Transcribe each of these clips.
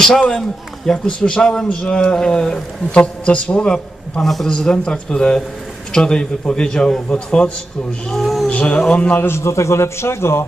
Usłyszałem, jak usłyszałem, że e, to, te słowa pana prezydenta, które wczoraj wypowiedział w Otwocku, że, że on należy do tego lepszego,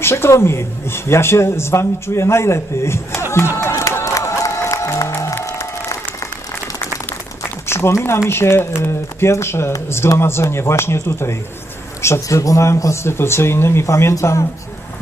przykro mi, ja się z wami czuję najlepiej. E, przypomina mi się e, pierwsze zgromadzenie właśnie tutaj, przed Trybunałem Konstytucyjnym i pamiętam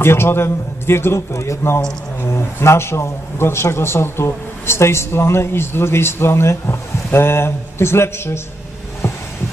wieczorem dwie grupy, jedną e, naszą, gorszego sortu z tej strony i z drugiej strony e, tych lepszych.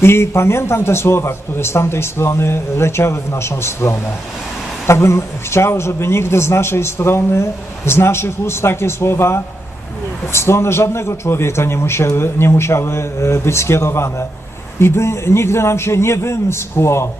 I pamiętam te słowa, które z tamtej strony leciały w naszą stronę. Tak bym chciał, żeby nigdy z naszej strony, z naszych ust takie słowa w stronę żadnego człowieka nie musiały, nie musiały e, być skierowane. I by nigdy nam się nie wymskło,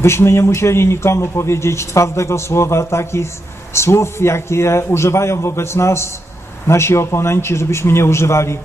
byśmy nie musieli nikomu powiedzieć twardego słowa, takich słów, jakie używają wobec nas nasi oponenci, żebyśmy nie używali.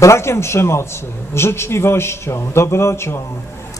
Brakiem przemocy, życzliwością, dobrocią,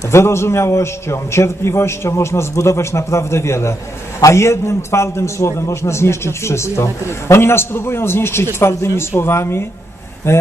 wyrozumiałością, cierpliwością można zbudować naprawdę wiele, a jednym twardym słowem można zniszczyć wszystko. Oni nas próbują zniszczyć twardymi słowami,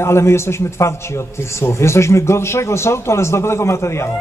ale my jesteśmy twardsi od tych słów. Jesteśmy gorszego sortu, ale z dobrego materiału.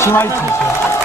Trzymajcie się.